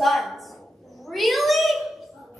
guns. Really?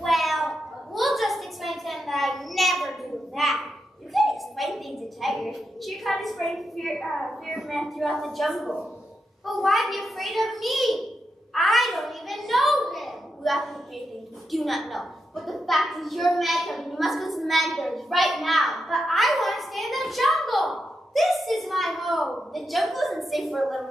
Well, we'll just explain to him that I never do that. You can't explain things to tigers. Shere Khan is spreading fear, uh, fear of men throughout the jungle. But why be afraid of me? I don't even know him. We have to fear things we do not know. But the fact is, you're man cub and you must go to man village right now. But I want to stay in the jungle. This is my home. The jungle isn't safe for a little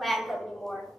man anymore.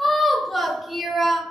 Oh, Bagheera.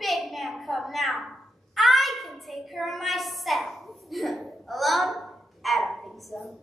Big man cub now. I can take care of myself. Alone? I don't think so.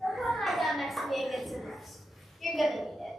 Come lie down next to me and get some rest. You're gonna need it.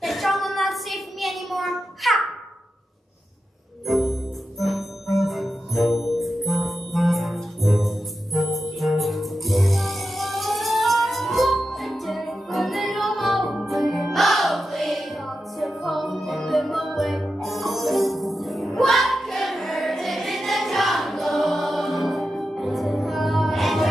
The jungle not safe for me anymore. Ha!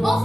Well,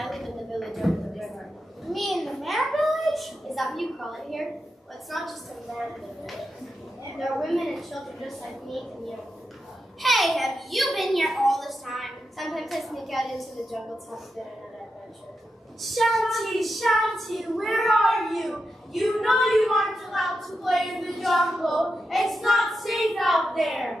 Hey, have you been here all this time? Sometimes I sneak out into the jungle to have a bit of an adventure. Shanti, Shanti, where are you? You know you aren't allowed to play in the jungle. It's not safe out there.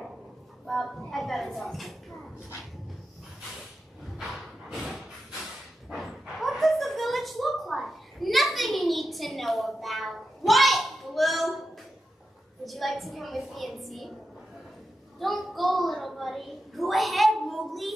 Well, I bet it's. What does the village look like? Nothing you need to know about. What, Baloo? Would you like to come with me and see? Don't go, little buddy. Go ahead, Mowgli.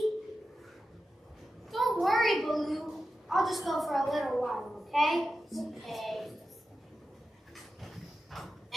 Don't worry, Baloo. I'll just go for a little while, okay? Okay.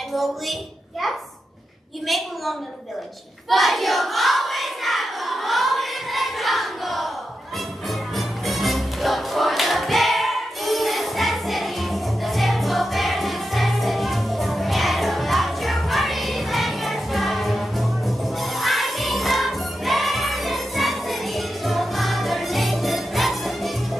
And Mowgli? Yes? You may belong to the village. But you'll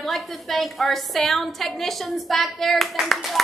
I'd like to thank our sound technicians back there. Thank you guys.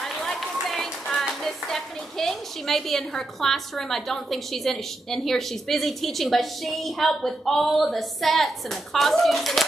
I'd like to thank uh, Miss Stephanie King. She may be in her classroom. I don't think she's in, in here. She's busy teaching, but she helped with all of the sets and the costumes and.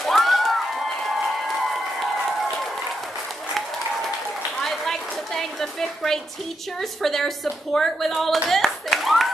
I'd like to thank the fifth grade teachers for their support with all of this.